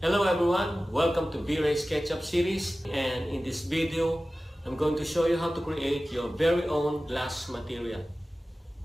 Hello everyone, welcome to V-Ray SketchUp series and in this video I'm going to show you how to create your very own glass material.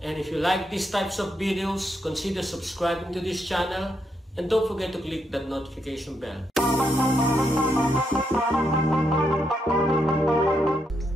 And if you like these types of videos, consider subscribing to this channel and don't forget to click that notification bell.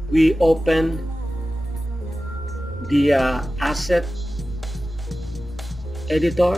We open the uh, asset editor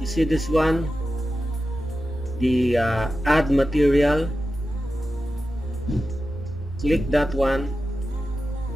you see this one? The uh, add material. Click that one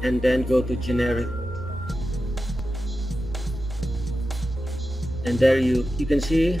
and then go to generic. And there you you can see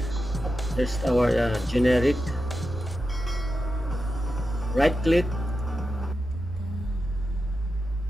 there's our uh, generic. Right click.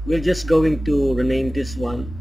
We're just going to rename this one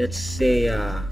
let's say uh,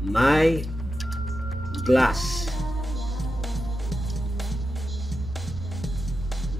my glass.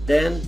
Then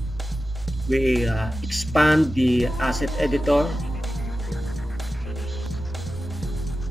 we uh, expand the asset editor.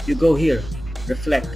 You go here reflect.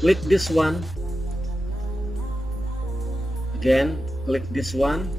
Click this one. Again click this one.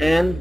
And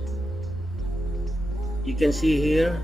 you can see here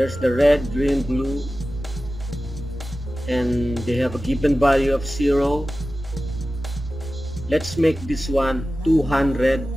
there's the red green blue and they have a given value of 0 let's make this one 200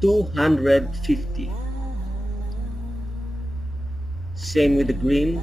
250 same with the green.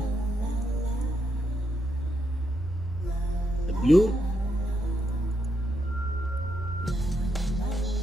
The blue.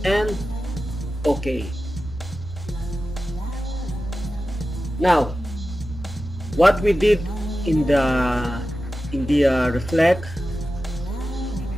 And okay now what we did in the in the uh, reflect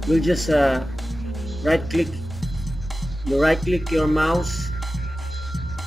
we'll just uh, right click you right click your mouse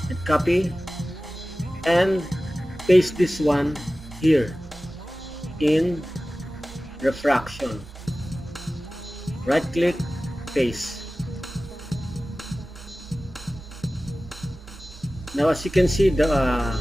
and copy and paste this one here in refraction. Right click paste. Now as you can see the uh,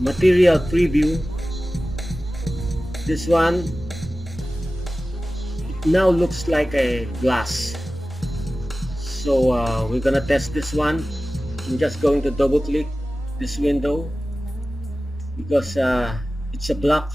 material preview. This one it now looks like a glass. So uh, we're gonna test this one. I'm just going to double click this window because uh, it's a block.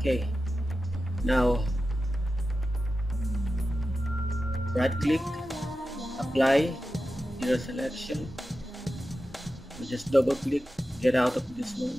Okay. Now right click apply your selection. Just double click get out of this one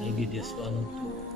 maybe this one too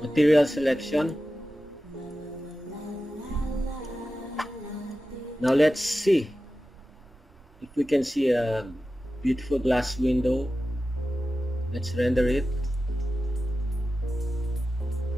material selection. Now let's see if we can see a beautiful glass window let's render it.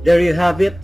There you have it.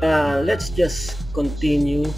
Uh, let's just continue.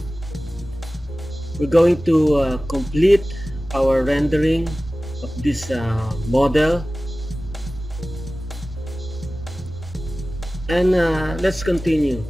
We're going to uh, complete our rendering of this uh, model. And uh, let's continue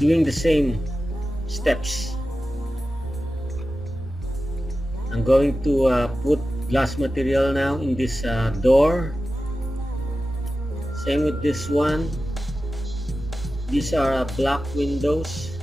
doing the same steps I'm going to uh, put glass material now in this uh, door. Same with this one. These are uh, black windows.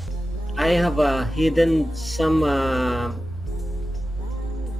I have uh, hidden some uh,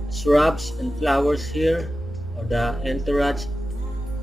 shrubs and flowers here or the entourage.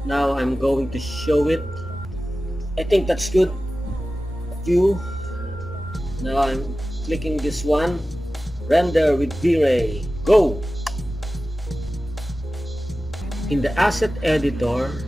Now I'm going to show it. I think that's good. View. Now I'm clicking this one. Render with V-Ray go. In the asset editor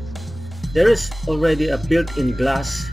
there is already a built-in glass.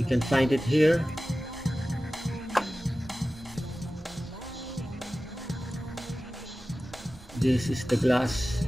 You can find it here. This is the glass.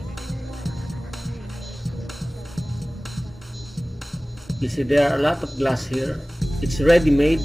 You see there are a lot of glass here. It's ready made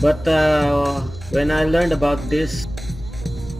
but uh, when I learned about this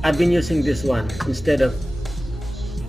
I've been using this one instead of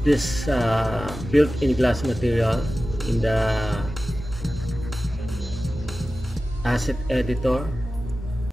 this uh, built-in glass material in the asset editor.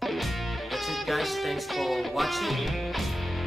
That's it guys. Thanks for watching.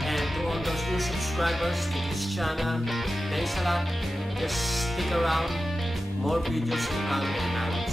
And to all those new subscribers to this channel thanks a lot. Just stick around. More videos to come. and